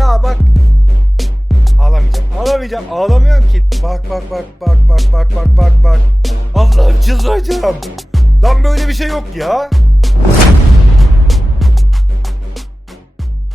Ya bak. Ağlamayacağım. Ağlamayacağım. Ağlamıyorum ki. Bak bak bak bak bak bak bak bak bak. Allah'ım çıldıracağım. Lan böyle bir şey yok ya.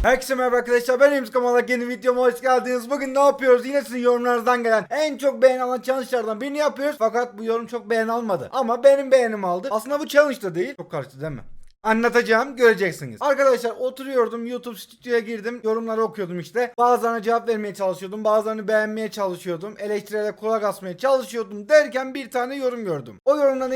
Herkese merhaba arkadaşlar ben Emz Kamalak yeni videoma hoş geldiniz. Bugün ne yapıyoruz? Yine sizin yorumlarınızdan gelen en çok beğeni alan challenge'lardan birini yapıyoruz. Fakat bu yorum çok beğeni almadı. Ama benim beğenim aldı. Aslında bu challenge da değil. Çok karıştı değil mi? Anlatacağım göreceksiniz. Arkadaşlar oturuyordum YouTube stüdyoya girdim yorumları okuyordum işte. Bazılarına cevap vermeye çalışıyordum bazılarını beğenmeye çalışıyordum. Eleştirilere kulak asmaya çalışıyordum derken bir tane yorum gördüm. O yorumda ne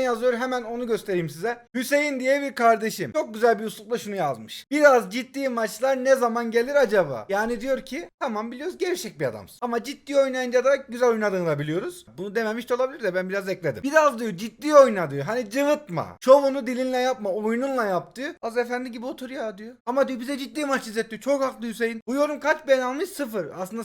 yazıyor hemen onu göstereyim size. Hüseyin diye bir kardeşim çok güzel bir üslupla şunu yazmış. Biraz ciddi maçlar ne zaman gelir acaba? Yani diyor ki tamam biliyoruz gevşek bir adamsın. Ama ciddi oynayınca da güzel oynadığını da biliyoruz. Bunu dememiş de olabilir de ben biraz ekledim. Biraz diyor ciddi oyna diyor. Hani cıvıtma. Şovunu dilinle yapma oyununla yap diyor. Az efendi gibi otur ya diyor. Ama diyor bize ciddi maç izlet diyor. Çok haklı Hüseyin. Bu yorum kaç beğen almış? Sıfır. Aslında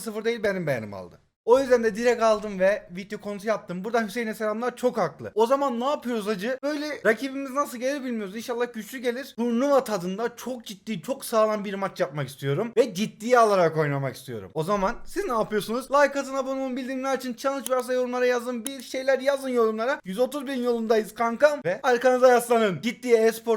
sıfır değil benim beğenim aldı. O yüzden de direkt aldım ve video konusu yaptım. Buradan Hüseyin'e selamlar çok haklı. O zaman ne yapıyoruz acı? Böyle rakibimiz nasıl gelir bilmiyoruz. İnşallah güçlü gelir. Turnuva tadında çok ciddi, çok sağlam bir maç yapmak istiyorum. Ve ciddiye alarak oynamak istiyorum. O zaman siz ne yapıyorsunuz? Like atın, abone olun, bildirimler açın. Challenge varsa yorumlara yazın. Bir şeyler yazın yorumlara. 130 bin yolundayız kankam. Ve arkanıza yaslanın. Ciddi e-spor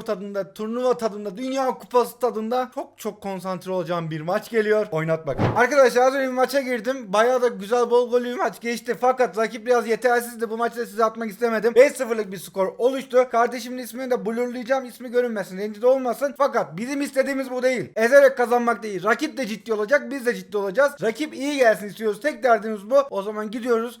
tadında, turnuva tadında, dünya kupası tadında çok çok konsantre olacağım bir maç geliyor. Oynat bakalım. Arkadaşlar az önce bir maça girdim. Bayağı da güzel bol gollü bir maç geçti. Fakat rakip biraz yetersizdi. Bu maçta size atmak istemedim. 5-0'lık bir skor oluştu. Kardeşimin ismini de blurlayacağım. İsmi görünmesin. Rencide olmasın. Fakat bizim istediğimiz bu değil. Ezerek kazanmak değil. Rakip de ciddi olacak. Biz de ciddi olacağız. Rakip iyi gelsin istiyoruz. Tek derdimiz bu. O zaman gidiyoruz.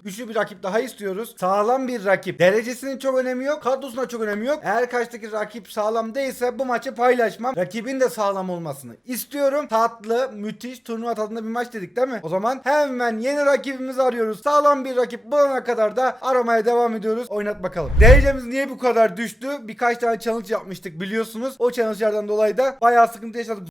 Güçlü bir rakip daha istiyoruz. Sağlam bir rakip. Derecesinin çok önemi yok. Kadrosuna çok önemi yok. Eğer karşıdaki rakip sağlam değilse bu maçı paylaşmam. Rakibin de sağlam olmasını istiyorum. Tatlı, müthiş, turnuva tadında bir maç dedik değil mi? O zaman hemen yeni rakibimizi arıyoruz. Sağlam bir rakip bulana kadar da aramaya devam ediyoruz. Oynat bakalım. Derecemiz niye bu kadar düştü? Birkaç tane challenge yapmıştık biliyorsunuz. O challenge'lardan dolayı da bayağı sıkıntı yaşadık.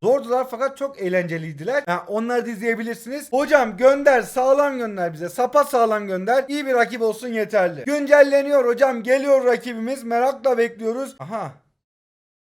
Zordular fakat çok eğlenceliydiler. Ha, onları da izleyebilirsiniz. Hocam gönder, sağlam gönder bize. Sapa sağlam gönder. İyi bir rakip olsun yeterli. Güncelleniyor hocam. Geliyor rakibimiz. Merakla bekliyoruz. Aha.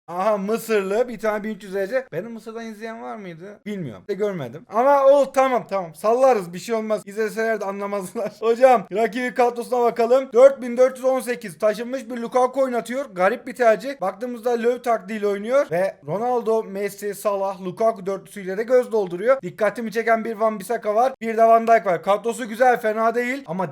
Aha Mısırlı bir tane 1300 derece. Benim Mısır'dan izleyen var mıydı? Bilmiyorum. De görmedim. Ama o tamam tamam. Sallarız bir şey olmaz. İzleseler de anlamazlar. Hocam rakibi kadrosuna bakalım. 4418 taşınmış bir Lukaku oynatıyor. Garip bir tercih. Baktığımızda Löw taktiğiyle oynuyor. Ve Ronaldo, Messi, Salah, Lukaku dörtlüsüyle de göz dolduruyor. Dikkatimi çeken bir Van Bissaka var. Bir de Van Dijk var. Kadrosu güzel fena değil. Ama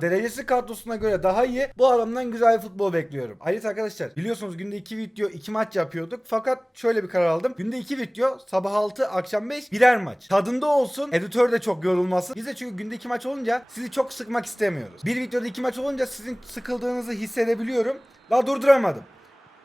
derecesi kadrosuna göre daha iyi. Bu adamdan güzel futbol bekliyorum. Ayrıca arkadaşlar biliyorsunuz günde 2 video 2 maç yapıyorduk. Fakat şöyle bir karar aldım. Günde 2 video sabah 6 akşam 5 birer maç. Tadında olsun. Editör de çok yorulmasın. Biz de çünkü günde 2 maç olunca sizi çok sıkmak istemiyoruz. Bir videoda 2 maç olunca sizin sıkıldığınızı hissedebiliyorum. Daha durduramadım.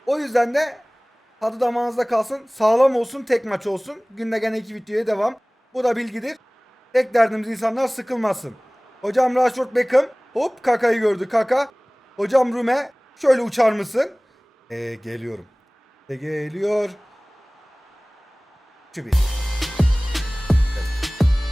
O yüzden de tadı damağınızda kalsın. Sağlam olsun tek maç olsun. Günde gene 2 videoya devam. Bu da bilgidir. Tek derdimiz insanlar sıkılmasın. Hocam Rashford Beckham. Hop Kaka'yı gördü Kaka. Hocam Rume. Şöyle uçar mısın? Ee, geliyorum. E geliyor. Şu.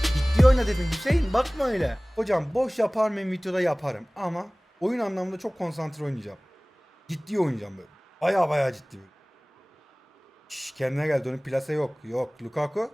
Ciddi oyna dedim Hüseyin bakma öyle. Hocam boş yapar mıyım videoda yaparım ama oyun anlamında çok konsantre oynayacağım. Ciddi oynayacağım böyle. Baya baya ciddi böyle. Şş, kendine gel dönüp plase yok. Yok Lukaku.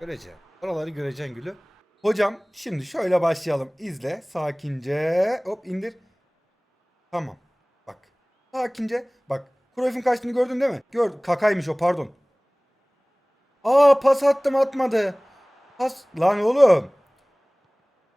Göreceğim. Oraları göreceksin gülü. Hocam şimdi şöyle başlayalım. İzle sakince. Hop indir. Tamam. Bak. Sakince. Bak. Cruyff'un kaçtığını gördün değil mi? Gör. Kakaymış o pardon. Aa pas attım atmadı. Pas. Lan oğlum.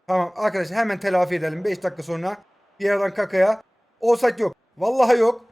Tamam arkadaşlar hemen telafi edelim. 5 dakika sonra bir yerden kakaya. Offside yok. Vallahi yok.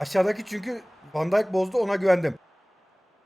Aşağıdaki çünkü Van Dijk bozdu ona güvendim.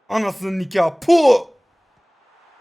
Anasının nikahı. Puh!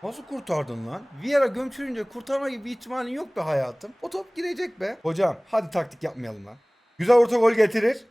Nasıl kurtardın lan? Vieira gömçürünce kurtarma gibi bir ihtimalin yok be hayatım. O top girecek be. Hocam hadi taktik yapmayalım lan. Güzel orta gol getirir.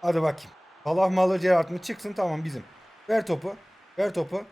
Hadi bakayım. Allah mı alır Gerrard mı çıksın tamam bizim. Ver topu. Ver topu.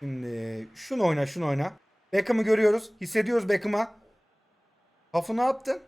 Şimdi şunu oyna şunu oyna. Beckham'ı görüyoruz. Hissediyoruz Beckham'a. Kafu ne yaptın?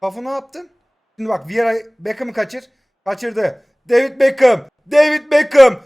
Kafu ne yaptın? Şimdi bak Vieira Beckham'ı kaçır. Kaçırdı. David Beckham. David Beckham.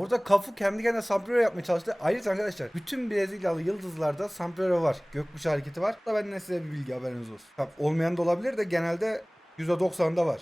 Orada Kafu kendi kendine sombrero yapmaya çalıştı. Ayrıca arkadaşlar bütün Brezilyalı yıldızlarda sombrero var. Gökkuş hareketi var. Da benden size bir bilgi haberiniz olsun. Tabii olmayan da olabilir de genelde %90'da var.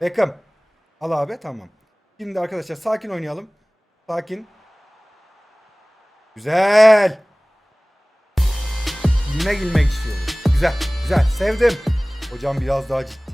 Beckham. Al abi tamam. Şimdi arkadaşlar sakin oynayalım. Sakin. Güzel. İlmek ilmek istiyoruz. Güzel güzel sevdim. Hocam biraz daha ciddi.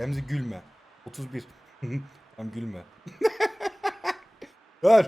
Remzi gülme. 31. Tamam gülme. Dur.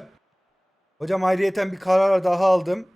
Hocam ayrıyeten bir karar daha aldım.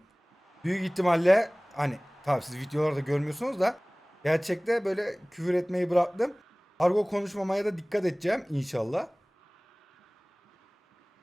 Büyük ihtimalle hani tabii siz videolarda görmüyorsunuz da gerçekte böyle küfür etmeyi bıraktım. Argo konuşmamaya da dikkat edeceğim inşallah.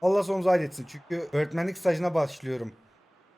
Allah sonunuzu hayretsin çünkü öğretmenlik stajına başlıyorum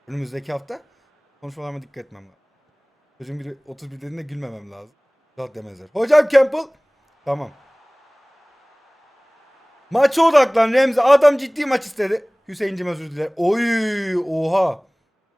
önümüzdeki hafta. Konuşmalarıma dikkat etmem lazım. Çocuğun biri 31 dediğinde gülmemem lazım. Rahat demezler. Hocam Campbell. Tamam. Maça odaklan Remzi. Adam ciddi maç istedi. Hüseyin'cim özür dilerim. Oy oha.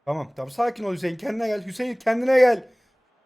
Tamam tamam sakin ol Hüseyin kendine gel. Hüseyin kendine gel.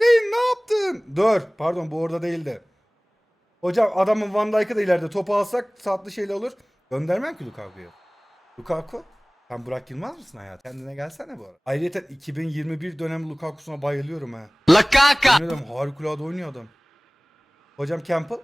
Hüseyin ne yaptın? Dur pardon bu orada değildi. Hocam adamın Van Dijk'ı da ileride topu alsak saatli şeyle olur. Göndermem ki Lukaku'yu. Lukaku? Sen Burak Yılmaz mısın hayat? Kendine gelsene bu ara. Ayrıca 2021 dönemi Lukaku'suna bayılıyorum ha. Yemin ederim harikulade oynuyor adam. Hocam Campbell.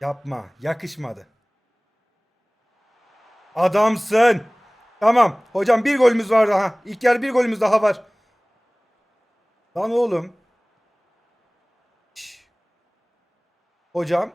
Yapma. Yakışmadı. Adamsın. Tamam. Hocam bir golümüz var daha. İlk yarı bir golümüz daha var. Lan oğlum. Hocam.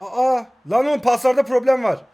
Aa, lan oğlum paslarda problem var.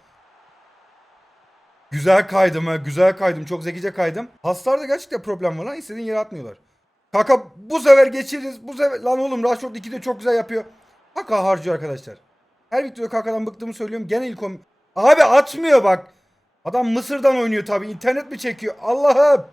Güzel kaydım ha. Güzel kaydım. Çok zekice kaydım. Paslarda gerçekten problem var lan. İstediğin yere atmıyorlar. Kaka bu sefer geçiririz. Bu sefer lan oğlum Rashford 2'de çok güzel yapıyor. Kaka harcıyor arkadaşlar. Her videoda Kaka'dan bıktığımı söylüyorum. Gene ilk. Abi atmıyor bak. Adam Mısır'dan oynuyor tabi. İnternet mi çekiyor? Allah'ım.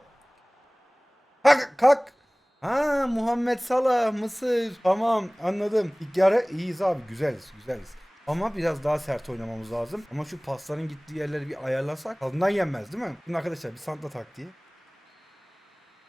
Kalk kalk. Ha Muhammed Salah Mısır. Tamam anladım. İlk yarı iyiyiz abi. Güzeliz güzeliz. Ama biraz daha sert oynamamız lazım. Ama şu pasların gittiği yerleri bir ayarlasak tadından yenmez değil mi? Şimdi arkadaşlar bir santla taktiği.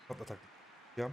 Santla taktiği. Yapacağım.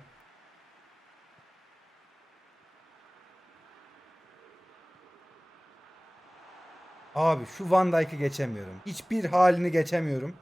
Abi şu Van Dijk'ı geçemiyorum. Hiçbir halini geçemiyorum.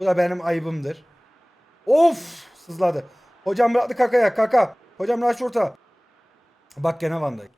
Bu da benim ayıbımdır. Of sızladı. Hocam bıraktı kakaya kaka. Hocam Rashford'a. Bak gene Van Dijk.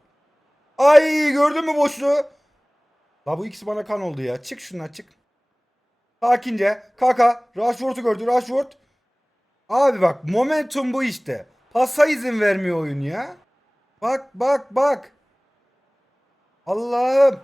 Ay gördün mü boşluğu? La bu ikisi bana kan oldu ya. Çık şundan çık. Sakince. Kaka. Rashford'u gördü. Rashford. Abi bak momentum bu işte. Pasa izin vermiyor oyun ya. Bak bak bak. Allah'ım.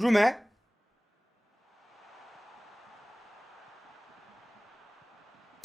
Rume.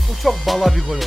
Bu çok bala bir gol oldu.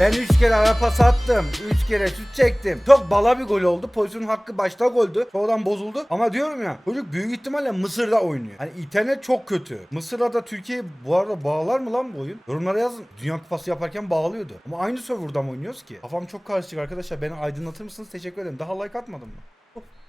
Ben 3 kere ara pas attım. 3 kere şut çektim. Çok bala bir gol oldu. Pozisyonun hakkı başta goldü. Sonradan bozuldu. Ama diyorum ya çocuk büyük ihtimalle Mısır'da oynuyor. Hani internet çok kötü. Mısır'a da Türkiye bu arada bağlar mı lan bu oyun? Yorumlara yazın. Dünya Kupası yaparken bağlıyordu. Ama aynı serverda mı oynuyoruz ki? Kafam çok karışık arkadaşlar. Beni aydınlatır mısınız? Teşekkür ederim. Daha like atmadın mı?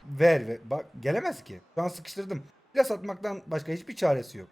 Ver ver. Bak gelemez ki. Şu an sıkıştırdım. Biraz atmaktan başka hiçbir çaresi yok.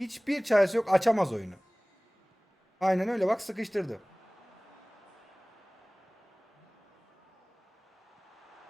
Hiçbir çaresi yok. Açamaz oyunu. Aynen öyle bak sıkıştırdı.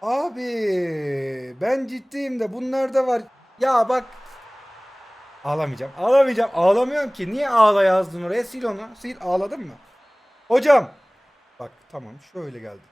Abi ben ciddiyim de bunlar da var. Ya bak. Ağlamayacağım. Ağlamayacağım. Ağlamıyorum ki. Niye ağla yazdın oraya? Sil onu. Sil. Ağladın mı? Hocam. Bak tamam şöyle geldik.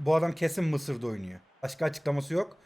Bu adam kesin Mısır'da oynuyor. Başka açıklaması yok.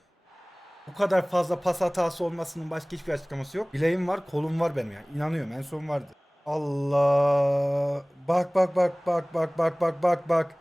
Bu kadar fazla pas hatası olmasının başka hiçbir açıklaması yok. Bileğim var, kolum var benim yani. İnanıyorum en son vardı. Allah. Bak bak bak bak bak bak bak bak bak.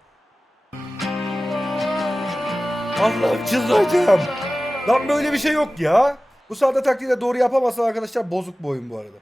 Allah'ım çıldıracağım. Lan böyle bir şey yok ya. Bu sahada taktiği doğru yapamazsa arkadaşlar bozuk bu oyun bu arada.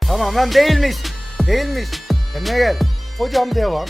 Tamam lan değilmiş. Değilmiş. Kendine gel. Hocam devam.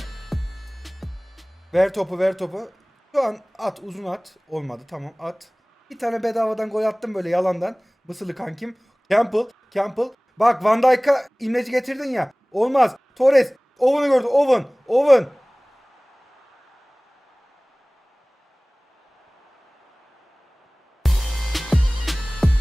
Ver topu ver topu. Şu an at uzun at. Olmadı tamam at. Bir tane bedavadan gol attım böyle yalandan. Mısırlı kankim. Campbell. Campbell. Bak Van Dijk'a imleci getirdin ya. Olmaz. Torres. Owen'ı gördü. Owen. Owen.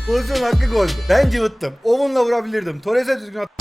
Pozisyon hakkı goldü. Ben cıvıttım. Owen'la vurabilirdim. Torres'e düzgün at.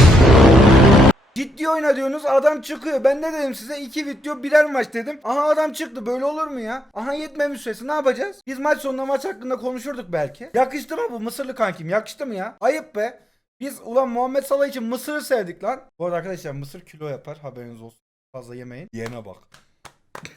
Ciddi oyna diyorsunuz adam çıkıyor. Ben ne dedim size? iki video birer maç dedim. Aha adam çıktı. Böyle olur mu ya? Aha yetmemiş süresi. Ne yapacağız? Biz maç sonunda maç hakkında konuşurduk belki. Yakıştı mı bu Mısırlı kankim? Yakıştı mı ya? Ayıp be. Biz ulan Muhammed Salah için Mısır'ı sevdik lan. Bu arada arkadaşlar Mısır kilo yapar haberiniz olsun. fazla yemeyin. Yene bak.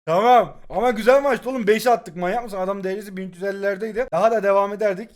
tamam ama güzel maçtı oğlum 5 attık manyak mısın? Adam derecesi 1350'lerdeydi. Daha da devam ederdik.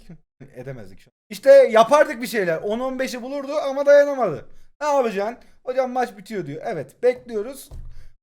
Edemezdik şu an. İşte yapardık bir şeyler. 10-15'i bulurdu ama dayanamadı. Ne yapacaksın? Hocam maç bitiyor diyor. Evet bekliyoruz.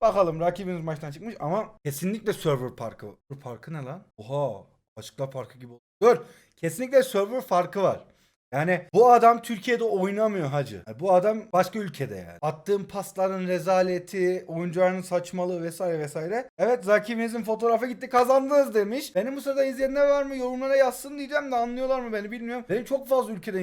Bakalım rakibimiz maçtan çıkmış ama kesinlikle server farkı. Server farkı ne lan? Oha. Açıklar farkı gibi oldu. Dur. Kesinlikle server farkı var. Yani bu adam Türkiye'de oynamıyor hacı. Yani bu adam başka ülkede yani. Attığım pasların rezaleti, oyuncuların saçmalığı vesaire vesaire. Evet rakibinizin fotoğrafı gitti kazandınız demiş. Benim bu sırada izleyenler var mı? Yorumlara yazsın diyeceğim de anlıyorlar mı beni bilmiyorum. Benim çok fazla ülkeden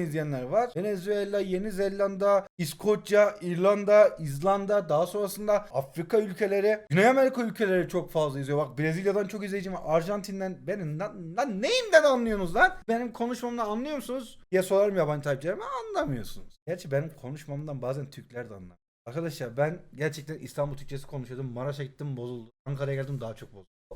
izleyenler var. Venezuela, Yeni Zelanda, İskoçya, İrlanda, İzlanda, daha sonrasında Afrika ülkeleri, Güney Amerika ülkeleri çok fazla izliyor. Bak Brezilya'dan çok izleyicim var. Arjantin'den benim lan, lan neyimden anlıyorsunuz lan? Benim konuşmamdan anlıyor musunuz? diye sorarım yabancı takipçilerime anlamıyorsunuz. Gerçi benim konuşmamdan bazen Türkler de anlar. Arkadaşlar ben gerçekten İstanbul Türkçesi konuşuyordum. Maraş'a gittim bozuldu. Ankara'ya geldim daha çok bozuldu.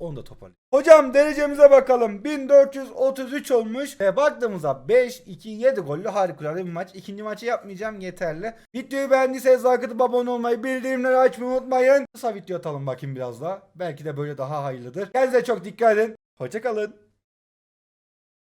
Onu da toparlayayım. Hocam derecemize bakalım. 1433 olmuş. E, baktığımızda 5, 2, 7 gollü harikulade bir maç. İkinci maçı yapmayacağım yeterli. Videoyu beğendiyseniz like abone olmayı, bildirimleri açmayı unutmayın. Kısa video atalım bakayım biraz daha. Belki de böyle daha hayırlıdır. Kendinize çok dikkat edin. Hoşçakalın.